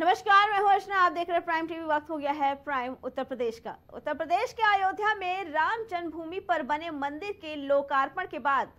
नमस्कार, मैं हूँ अर्चना। आप देख रहे हैं प्राइम टीवी वक्त हो गया है प्राइम उत्तर प्रदेश का। उत्तर प्रदेश के अयोध्या में राम जन्मभूमि पर बने मंदिर के लोकार्पण के बाद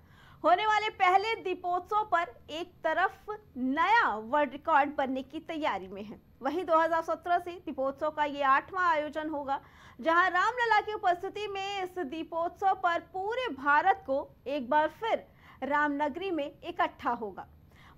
होने वाले पहले दीपोत्सव पर एक तरफ़ नया वर्ल्ड रिकॉर्ड बनने की तैयारी में है। वहीं 2017 से दीपोत्सव का ये आठवां आयोजन होगा, जहाँ रामलला की उपस्थिति में इस दीपोत्सव पर पूरे भारत को एक बार फिर रामनगरी में इकट्ठा होगा।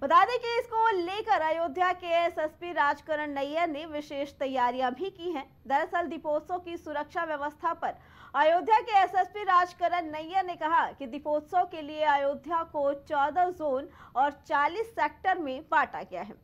बता दें कि इसको लेकर अयोध्या के एसएसपी राजकरण नैयर ने विशेष तैयारियाँ भी की हैं। दरअसल दीपोत्सव की सुरक्षा व्यवस्था पर अयोध्या के एसएसपी राजकरण नैयर ने कहा कि दीपोत्सव के लिए अयोध्या को 14 जोन और 40 सेक्टर में बांटा गया है।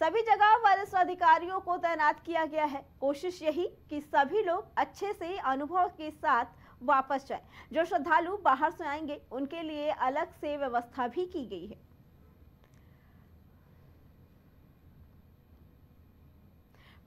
सभी जगह वरिष्ठ अधिकारियों को तैनात किया गया है। कोशिश यही कि सभी लोग अच्छे से अनुभव के साथ वापस जाए। जो श्रद्धालु बाहर से आएँगे, उनके लिए अलग से व्यवस्था भी की गई है।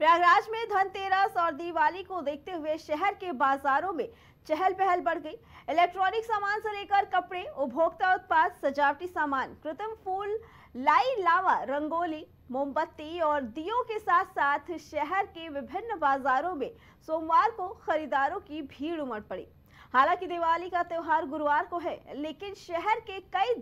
प्रयागराज में धनतेरस और दिवाली को देखते हुए शहर के बाजारों में चहल पहल बढ़ गई। इलेक्ट्रॉनिक सामान से लेकर कपड़े, उपभोक्ता उत्पाद, सजावटी सामान, कृत्रिम फूल, लाई लावा, रंगोली, मोमबत्ती और दियों के साथ साथ शहर के विभिन्न बाजारों में सोमवार को खरीदारों की भीड़ उमड़ पड़ी। हालाँकि दिवाली का त्योहार गुरुवार को है, लेकिन शहर के कई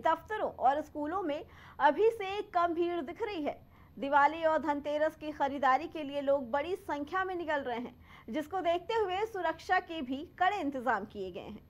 दफ्तरों और स्कूलों में अभी से कम भीड़ दिख रही है। दिवाली और धनतेरस की खरीदारी के लिए लोग बड़ी संख्या में निकल रहे हैं, जिसको देखते हुए सुरक्षा के भी कड़े इंतज़ाम किए गए हैं।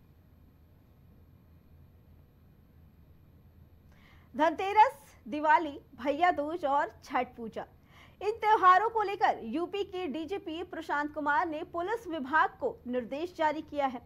धनतेरस, दिवाली भैया दूज और छठ पूजा। इन त्योहारों को लेकर यूपी के डीजीपी प्रशांत कुमार ने पुलिस विभाग को निर्देश जारी किया है।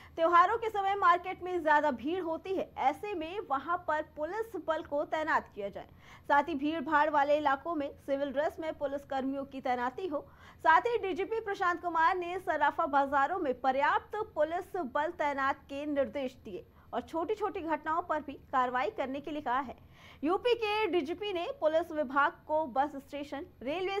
त्योहारों के समय मार्केट में ज़्यादा भीड़ होती है। ऐसे में वहाँ पर पुलिस बल को तैनात किया जाए। साथ ही भीड़ भाड़ वाले इलाकों में सिविल ड्रेस में पुलिस कर्मियों की तैनाती हो। साथ ही डीजीपी प्रशांत कुमार ने सराफा बाजारों में पर्याप्त पुलिस बल तैनात के निर्देश दिए। और छोटी छोटी घटनाओं पर भी कार्रवाई करने के लिए कहा है। यूपी के डीजीपी ने पुलिस विभाग को bus station, railway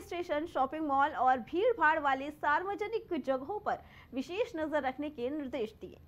station, shopping mall और भीड़ भाड़ वाले सार्वजनिक जगहों पर विशेष नज़र रखने के निर्देश दिए।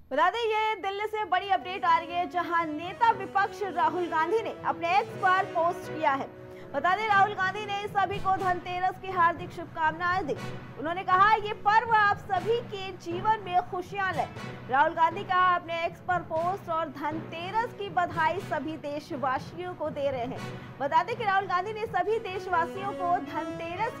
बता दें, ये दिल्ली से बड़ी अपडेट आ रही है, जहाँ नेता विपक्ष राहुल गांधी ने अपने एक्स पर पोस्ट किया है। बता दें, राहुल गांधी ने सभी को धनतेरस की हार्दिक शुभकामनाएँ दी। उन्होंने कहा ये पर्व आप सभी के जीवन में खुशियाँ लाए राहुल गांधी का अपने एक्स पर पोस्ट और धनतेरस की बधाई सभी देशवासियों को दे रहे हैं। बता दें कि राहुल गांधी ने सभी देशवासियों को धनतेरस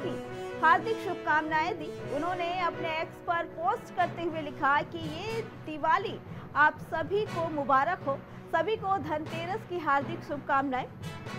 की हार्दिक शुभकामनाएँ दी। उन्होंने अपने एक्स पर पोस्ट करते हुए लिखा कि ये दिवाली आप सभी को मुबारक हो। सभी को धनतेरस की हार्दिक शुभकामनाएँ।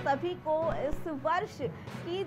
सभी को इस वर्ष की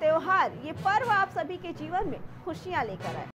त्योहार, ये पर्व आप सभी के जीवन में खुशियाँ लेकर आए।